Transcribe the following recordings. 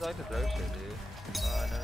Like to throw shit, dude. Oh, no.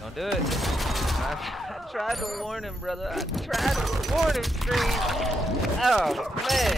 Don't do it. I, I tried to warn him, brother. I tried to warn him, Street. Oh, man.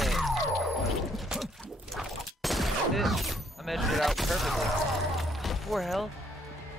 It. I measured it out perfectly. Poor health.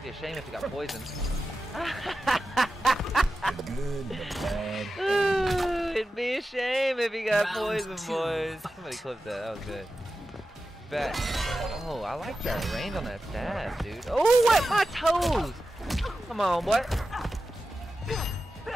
It'd be a shame if he got poisoned. The good, bad. Ooh, It'd be a shame if he got Round poisoned, two, boys. Somebody clipped that. That was good. Back. Oh, I like that range on that stab, dude. Oh, what? My toes! Come on, boy.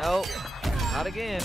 Nope. Not again.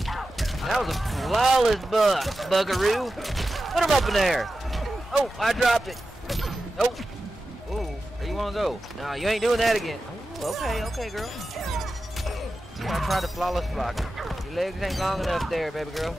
That was a flawless buck, buckaroo. Put him up in there. Oh, I dropped it. Nope. Ooh, where you wanna go? No, you ain't doing that again. Ooh, okay, okay, girl. I tried to flawless block. Your legs ain't long enough there, baby girl.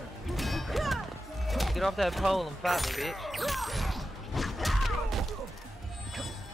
Get off that pole and fight me, bitch.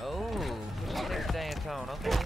Oh, your next okay.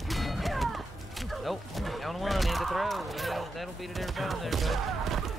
Nope, down one, in to throw. That'll, that'll beat it every time there, bud.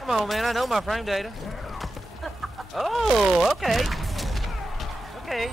Come on, man, I know my frame data. Oh, okay. Okay.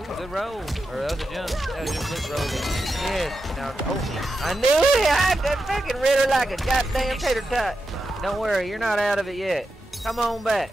Ooh, good roll. Or that was a jump. That was just good rolling. Yes. Now, oh, I knew it. I that fucking read her like a goddamn tater tot. Don't worry, you're not out of it yet. Come on back.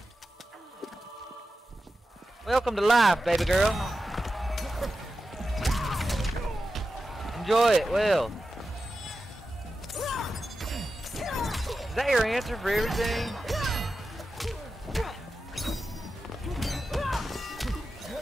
Welcome to life, baby girl. Enjoy it, well. Is that your answer for everything?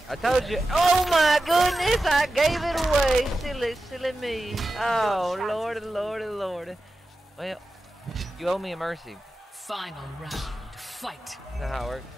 I told you. Oh my goodness, I gave it away. Silly, silly me. Oh, lordy, lordy, lordy. Well, you owe me a mercy. Final round, fight. Is that how it works?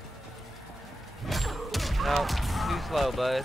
No, too slow, bud.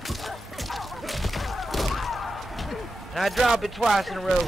And I drop it twice in a row.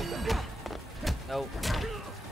Nope.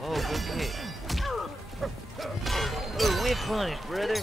Oh, good kick. Ooh, whip punish, brother.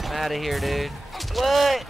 I'm out of here, dude. What?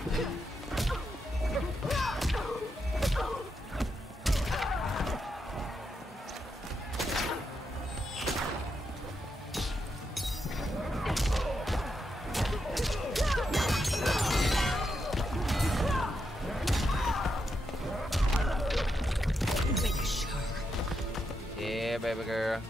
Yeah, baby.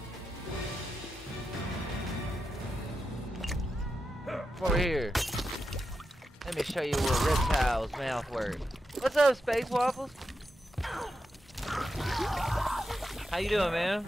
Come over here. Let me show you what reptile's mouth works. What's up, Space Waffles? How you doing, man?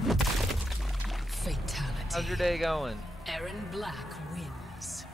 Fatality. How's your day going? Erron Black wins.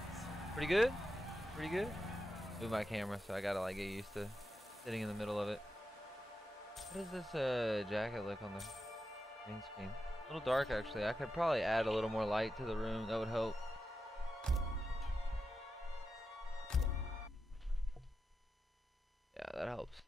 Pretty good? Pretty good? Move my camera, so I gotta like get used to sitting in the middle of it. How does this uh, jacket look on the green screen? A little dark, actually. I could probably add a little more light to the room. That would help. Yeah, that helps.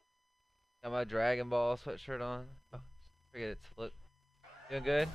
Got my Dragon Ball sweatshirt on. Oh, forget it's flip. Doing good?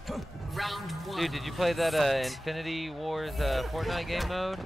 Round one. Dude, did you play that uh, Infinity Wars uh, Fortnite game mode?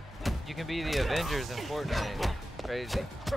You can be the Avengers in Fortnite. Crazy. Me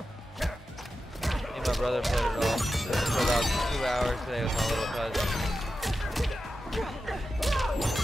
and my brother played it all for about two hours today with my little cousin.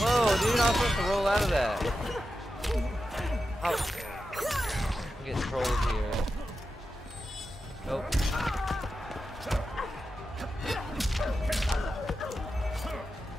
Whoa, dude, was supposed to roll out of that. Oh. I'm getting trolled here. Nope.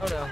Oh no.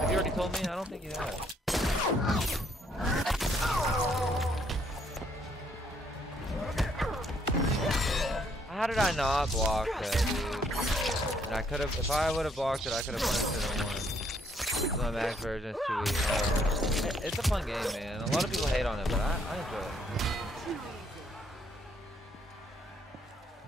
Have you already told me? I don't think you have. How did I not block that, dude? And I could have, if I would have blocked it, I could have punished it on one. So my max version is too weak. Uh, it's a fun game, man. A lot of people hate on it, but I, I enjoy it.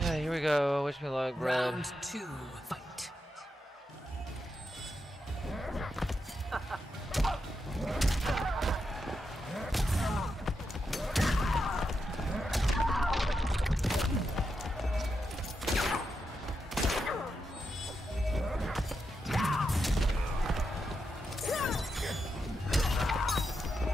Yeah, here we go. Wish me luck, bro. Round two, fight.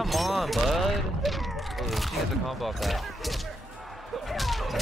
Come on, bud. Ooh, she gets a combo off that.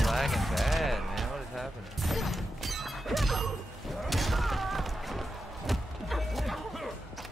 She's lagging bad, man. What is happening?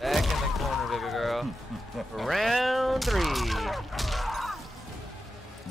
Back in the corner, baby girl. Round three.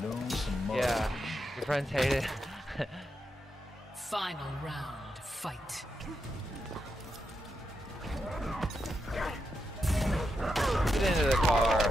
Lose some more. Yeah, your friends hate it. Final round, fight. Get into the car.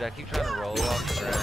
Dude, I keep trying to roll off the ground.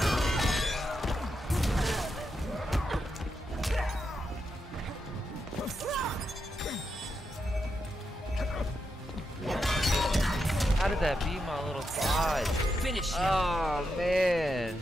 How did that beat my little slide? Finish. Oh man.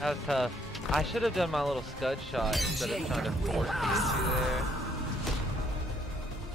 That was tough. I should have done my little scud shot instead of trying to force the issue there.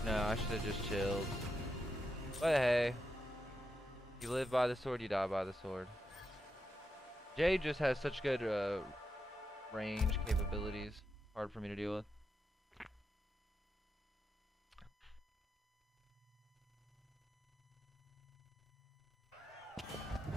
No, I should have just chilled. But hey. You live by the sword, you die by the sword. Jade just has such good uh, range capabilities. Hard for me to deal with.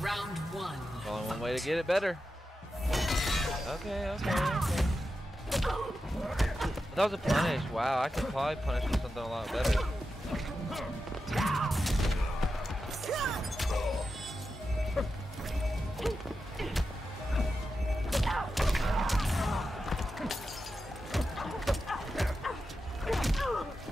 Round one. Only one way to get it better. Okay, okay, okay. That was a punish. Wow, I could probably punish with something a lot better.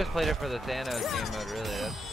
Just played it for the Thanos game mode, really. That's...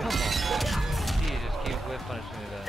Come on. She just keeps whip punishing me though.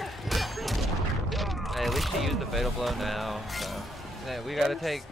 Hey, at least she used the fatal blow now, so. Hey, we gotta take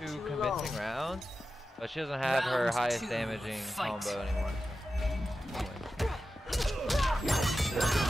two convincing rounds. But she doesn't have her highest damaging combo anymore. What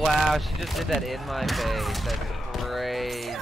Wow, she just did that in my face. That's crazy.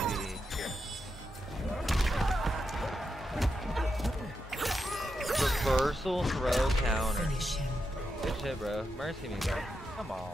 Reversal throw counter. Good shit, bro. Mercy me, bro. Come on.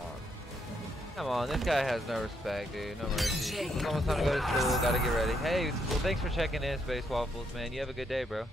Come on, this guy has no respect, dude. No mercy. It's almost time to go to school. Gotta get ready. Hey, well, thanks for checking in, Space Waffles, man. You have a good day, bro.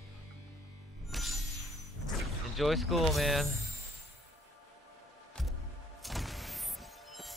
Enjoy school, man.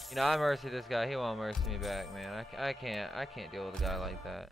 You know, I mercy this guy. He won't mercy me back, man. I, I can't. I can't deal with a guy like that.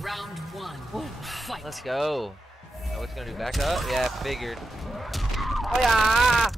Round one, fight. Let's go. Oh, what's gonna do? Back up? Yeah, figured. Oh yeah!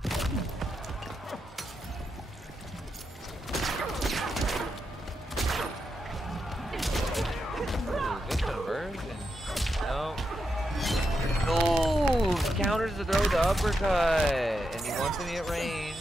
Counters to throw the uppercut, and he wants me at range.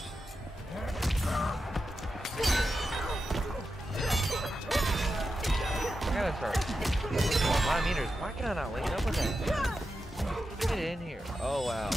I gotta start. Oh, my meters. Why can I not wake up with that? Get in here. Oh wow.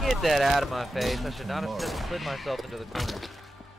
Get that out of my face. I should not have slid myself into the corner.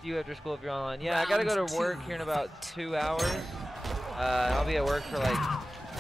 See you after school if you're online. Yeah, I gotta go to work here in about two hours. Uh, I'll be at work for like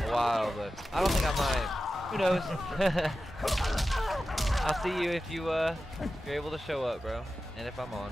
a while, but I don't think I might. Who knows? I'll see you if you uh if you're able to show up, bro, and if I'm on.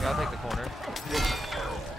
Yeah, I'll take the corner.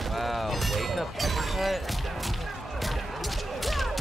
Wow, wake up uppercut?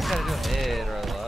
Gotta do a mid or a low.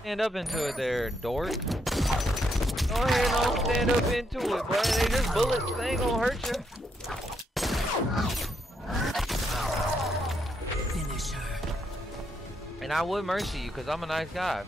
Stand up into it there, dork. Go ahead and don't stand up into it, boy. They just bullets. They ain't gonna hurt you. Finish her. And I would mercy you, because I'm a nice guy.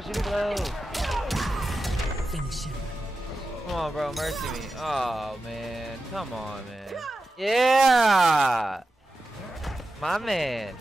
Crushing blow. Finish him. Come on, bro. Mercy me. Oh, man. Come on, man. Yeah! My man.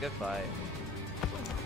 Good fight, good fight.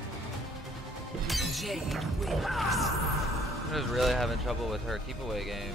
Jade wins. I'm just really having trouble with her keep away game.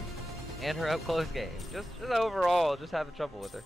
And her up close game. Just, just overall, just having trouble with her.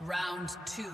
Round two.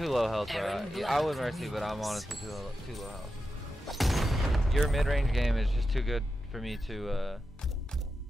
Too low health, bro. Yeah, I would mercy, but I'm honestly too low, too low health. Your mid-range game is just too good for me to uh,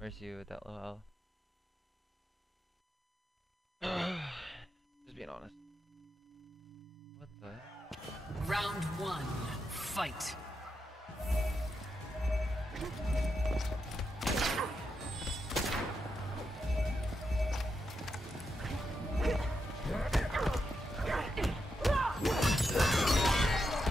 mercy you with that low health. just being honest. What the? Round one. Fight.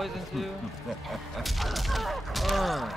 Poison too. uh.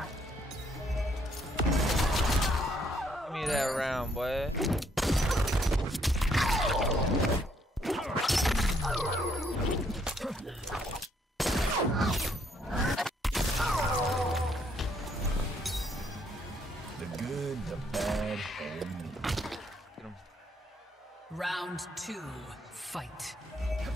Give me that round, boy.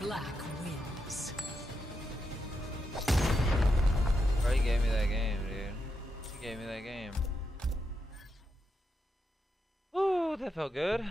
Black wins. Bro, you gave me that game, dude. You gave me that game. Ooh, that felt good.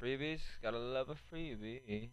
Freebies, gotta love a freebie.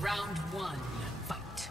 Round one. Fight.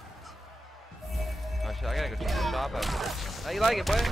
Oh shit, I gotta go check the shop after this. How you like it, boy?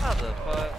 How the fuck?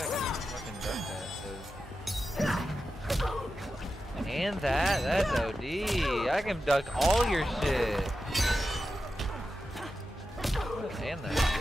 I fucking duck. And that, that's OD. I can duck all your shit. And that.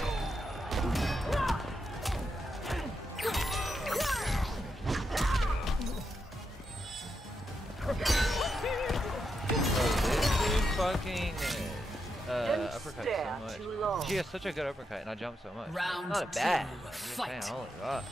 Uppercut so much. She has such a good uppercut, and I jump so much. Round Not two, bad. Fight. saying, holy fuck.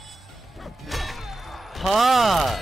Huh.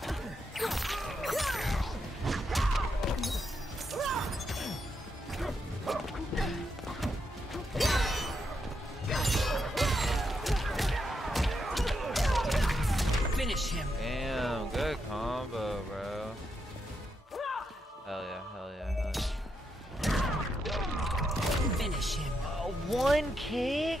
Kick?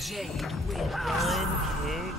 Jade wins. One kick?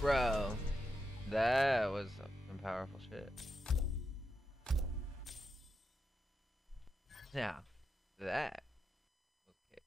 Bro, that was some powerful shit. Now, that was.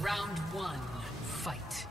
Round one, fight.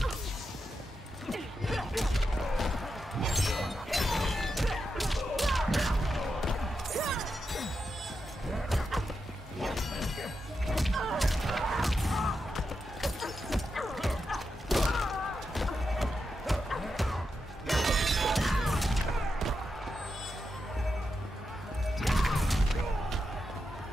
Yeah.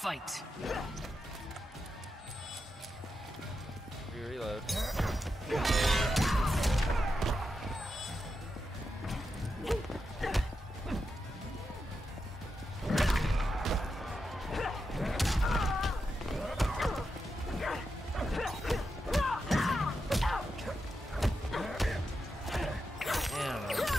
Fight.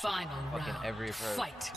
Final fucking round, every approach. fight.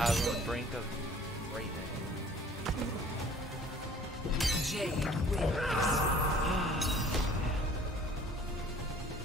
I was on the brink of greatness. Jade wins.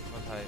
One type.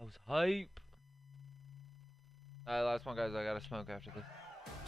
I was hype. Alright, last one, guys. I gotta smoke after this.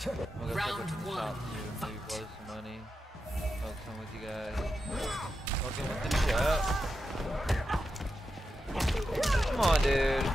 I'm gonna go Round pick up some one, shots too, maybe fight. money. Fucking with you guys. Fucking with the shot. Come on, dude.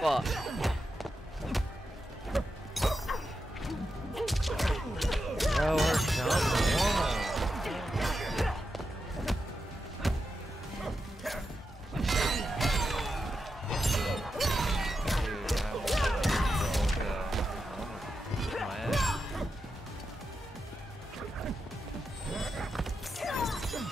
Fuck.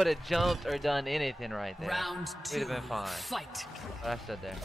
Would have jumped or done anything right there, Round two. we'd have been fine. Fight. But I stood there.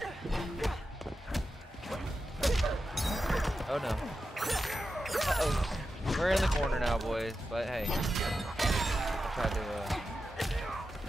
Oh no. Uh oh. We're in the corner now, boys. But hey, I tried to. Uh,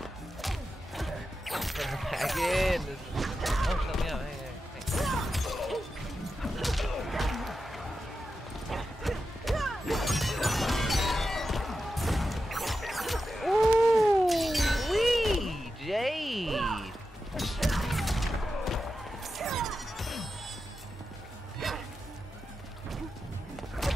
Put back in. This Oh, shut me out. Hey, hey.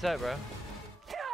Good set, bro.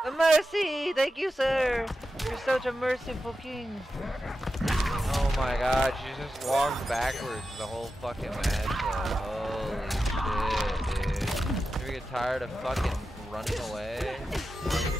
A mercy! Thank you, sir! You're such a merciful king. Oh my god, she just walked backwards the whole fucking match. though. Holy shit, dude. You ever get tired of fucking running away?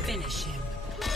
Finish him.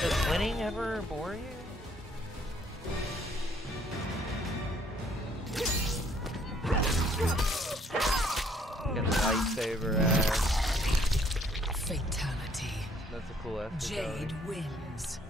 Does winning ever bore you? Get lightsaber ass. Fatality. That's a cool ass. Jade wins.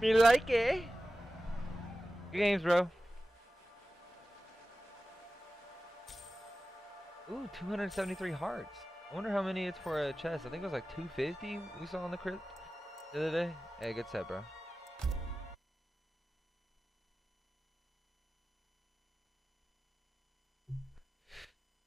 Me like it. Good games, bro. Ooh, 273 hearts. I wonder how many it's for a chest. I think it was like 250 we saw on the crypt the other day. Hey, good set, bro.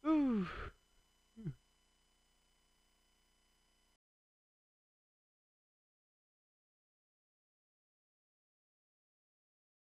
Ooh.